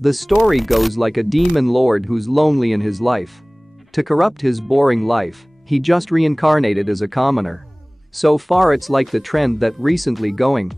The story goes like a demon lord who's lonely in his life. To corrupt his boring life, he just reincarnated as a commoner. So far it's like the trend that recently going.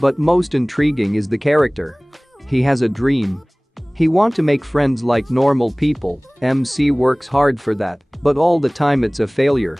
But most intriguing is the character. He has a dream. He want to make friends like normal people, MC works hard for that, but all the time it's a failure.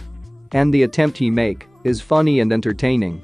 And the attempt he make is funny and entertaining.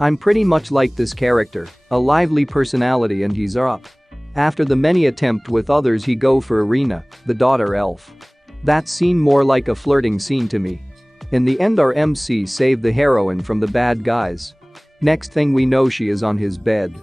I'm pretty much like this character, a lively personality and he's up. After the many attempt with others he go for Ireena, the daughter elf. That scene more like a flirting scene to me. In the end our MC saved the heroine from the bad guys. Next thing we know she is on his bed.